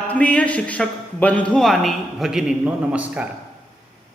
आत्मीय शिक्षक बंधू आणि भगिनींनो नमस्कार.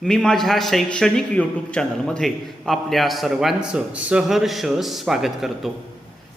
मी माझ्या शैक्षणिक यूट्यूब चॅनलमध्ये आपल्या सर्वांचं सहर्ष स्वागत करतो.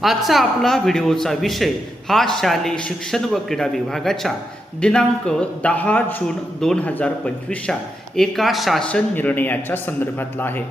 आजचा आपला व्हिडिओचा विषय हा शालेय शिक्षण व क्रीडा विभागाच्या दिनांक दहा जून दोन हजार पंचवीसच्या एका शासन निर्णयाच्या संदर्भातला आहे.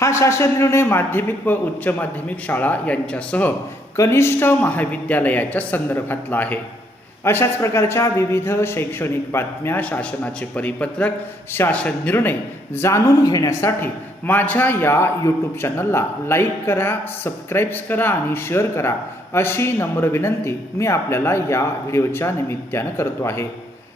हा शासन निर्णय माध्यमिक व उच्च माध्यमिक शाळा यांच्यासह कनिष्ठ महाविद्यालयाच्या संदर्भातला आहे. अशाच प्रकारच्या विविध शैक्षणिक बातम्या शासनाचे परिपत्रक शासन निर्णय जाणून घेण्यासाठी माझ्या या यूट्यूब चॅनलला लाईक करा सबस्क्राईब्स करा आणि शेअर करा अशी नम्र विनंती मी आपल्याला या व्हिडिओच्या निमित्तानं करतो आहे.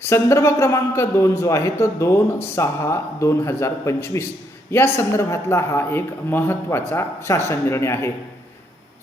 संदर्भ क्रमांक दोन जो आहे तो दोन सहा दोन हजार पंचवीस. या संदर्भातला हा एक महत्त्वाचा शासन निर्णय आहे.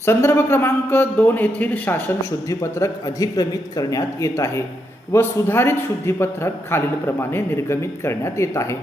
संदर्भ क्रमांक दोन येथील शासन शुद्धीपत्रक अधिक्रमित करण्यात येत आहे व सुधारित शुद्धीपत्रक खालीलप्रमाणे निर्गमित करण्यात येत आहे.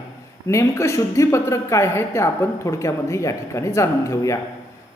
नेमकं शुद्धीपत्रक काय आहे ते आपण थोडक्यामध्ये या ठिकाणी जाणून घेऊया.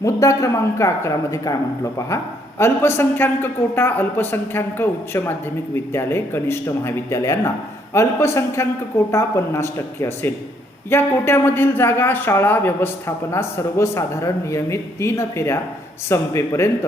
मुद्दा क्रमांक अकरामध्ये काय म्हटलं पहा? अल्पसंख्याक कोटा अल्पसंख्याक उच्च माध्यमिक विद्यालय कनिष्ठ महाविद्यालयांना अल्पसंख्याक कोटा पन्नास टक्के असेल. या कोट्यामधील जागा शाळा व्यवस्थापनास सर्वसाधारण नियमित तीन फेऱ्या संपेपर्यंत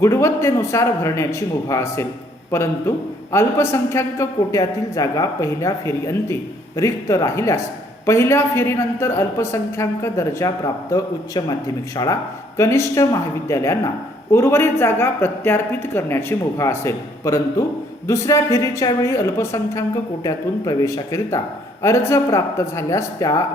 गुणवत्तेनुसार भरण्याची मुभा असेल. परंतु अल्पसंख्याक कोट्यातील जागा पहिल्या फेरीअंती रिक्त राहिल्यास पहिल्या फेरीनंतर अल्पसंख्याक दर्जा प्राप्त उच्च माध्यमिक शाळा कनिष्ठ महाविद्यालयांना उर्वरित जागा प्रत्यार्पित करण्याची मुभा असेल. परंतु दुसऱ्या फेरीच्या वेळी अल्पसंख्याक कोट्यातून प्रवेशाकरिता अर्ज प्राप्त झाल्यास त्या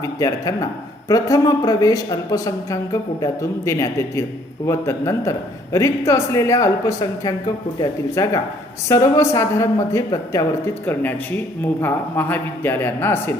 विद्यार्थ्यांना प्रथम प्रवेश अल्पसंख्याक कोट्यातून देण्यात येतील व तदनंतर रिक्त असलेल्या अल्पसंख्याक कोट्यातील जागा सर्वसाधारणमध्ये प्रत्यावर्तित करण्याची मुभा महाविद्यालयांना असेल.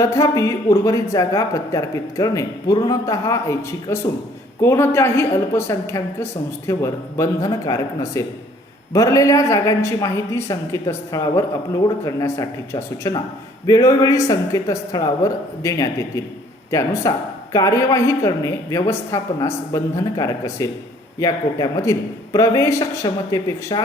तथापि उर्वरित जागा प्रत्यार्पित करणे पूर्णत ऐच्छिक असून कोणत्याही अल्पसंख्याक संस्थेवर बंधनकारक नसेल. भरलेल्या जागांची माहिती संकेतस्थळावर अपलोड करण्यासाठीच्या सूचना वेळोवेळी संकेतस्थळावर देण्यात येतील. त्यानुसार कार्यवाही करणे व्यवस्थापनास बंधनकारक असेल. या कोट्यामधील प्रवेश क्षमतेपेक्षा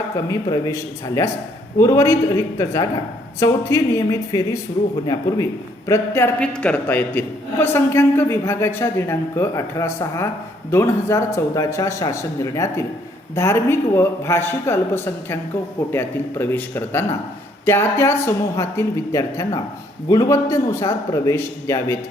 कमी प्रवेश झाल्यास उर्वरित रिक्त जागा चौथी नियमित फेरी सुरू होण्यापूर्वी प्रत्यार्पित करता येतील. अल्पसंख्याक विभागाच्या दिनांक अठरा सहा दोन हजार चौदाच्या शासन निर्णयातील धार्मिक व भाषिक अल्पसंख्याक कोट्यातील प्रवेश करताना त्या त्या समूहातील विद्यार्थ्यांना गुणवत्तेनुसार प्रवेश द्यावेत.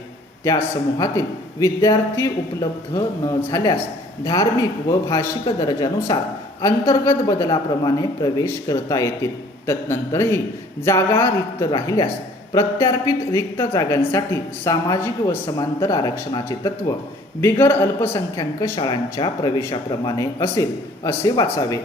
त्या समूहातील विद्यार्थी उपलब्ध न झाल्यास धार्मिक व भाषिक दर्जानुसार अंतर्गत बदलाप्रमाणे प्रवेश करता येतील. तदनंतरही जागा रिक्त राहिल्यास प्रत्यार्पित रिक्त जागांसाठी सामाजिक व समांतर आरक्षणाचे तत्व बिगर अल्पसंख्याक शाळांच्या प्रवेशाप्रमाणे असेल असे वाचावे.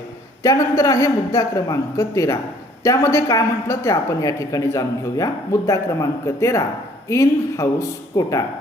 त्यानंतर आहे मुद्दा क्रमांक तेरा. त्यामध्ये काय म्हटलं ते आपण या ठिकाणी जाणून घेऊया. मुद्दा क्रमांक तेरा in house quota.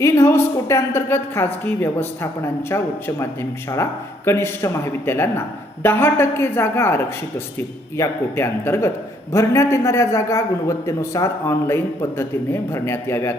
In house कोट्याअंतर्गत खाजगी व्यवस्थापनांच्या उच्च माध्यमिक शाळा कनिष्ठ महाविद्यालयांना दहा टक्के जागा आरक्षित असतील. या कोट्याअंतर्गत भरण्यात येणाऱ्या जागा गुणवत्तेनुसार ऑनलाईन पद्धतीने भरण्यात याव्यात.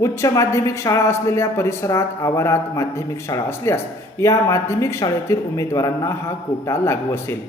उच्च माध्यमिक शाळा असलेल्या परिसरात आवारात माध्यमिक शाळा असल्यास या माध्यमिक शाळेतील उमेदवारांना हा कोटा लागू असेल.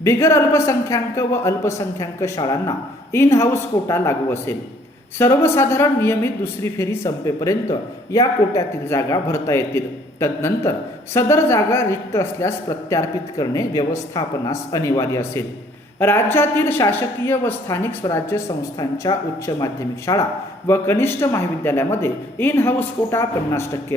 बिगर अल्पसंख्याक व अल्पसंख्याक शाळांना इन हाऊस कोटा लागू असेल. सर्वसाधारण नियमित दुसरी फेरी संपेपर्यंत या कोट्यातील जागा भरता येतील. तदनंतर सदर जागा रिक्त असल्यास प्रत्यार्पित करणे व्यवस्थापनास अनिवार्य असेल. राज्यातील शासकीय व स्थानिक स्वराज्य संस्थांच्या उच्च माध्यमिक शाळा व कनिष्ठ महाविद्यालयामध्ये इन हाऊस कोटा पन्नास टक्के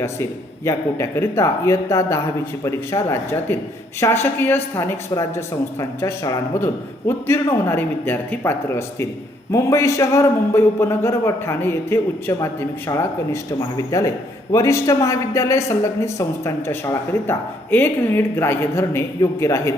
असेल. या कोट्याकरिता इयत्ता दहावीची परीक्षा राज्यातील शासकीय स्थानिक स्वराज्य संस्थांच्या शाळांमधून उत्तीर्ण होणारे विद्यार्थी पात्र असतील. मुंबई शहर मुंबई उपनगर व ठाणे येथे उच्च माध्यमिक शाळा कनिष्ठ महाविद्यालय. वरिष्ठ महाविद्यालय संलग्नित संस्थांच्या शाळाकरिता एक युनिट ग्राह्य धरणे योग्य राहील.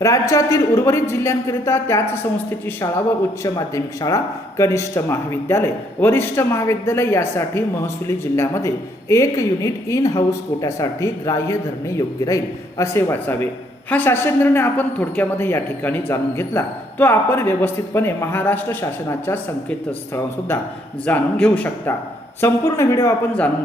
राज्यातील उर्वरित जिल्ह्यांकरिता त्याच संस्थेची शाळा व उच्च माध्यमिक शाळा कनिष्ठ महाविद्यालय. वरिष्ठ महाविद्यालय यासाठी महसुली जिल्ह्यामध्ये एक युनिट इन हाऊस कोट्यासाठी ग्राह्य धरणे योग्य राहील असे वाचावे. हा शासन निर्णय आपण थोडक्यामध्ये या ठिकाणी जाणून घेतला. तो आपण व्यवस्थितपणे महाराष्ट्र शासनाच्या संकेतस्थळावर सुद्धा जाणून घेऊ शकता. संपूर्ण व्हिडिओ आपण जाणून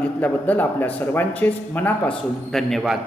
घेतल्याबद्दल आपल्या सर्वांचेच मनापासून धन्यवाद.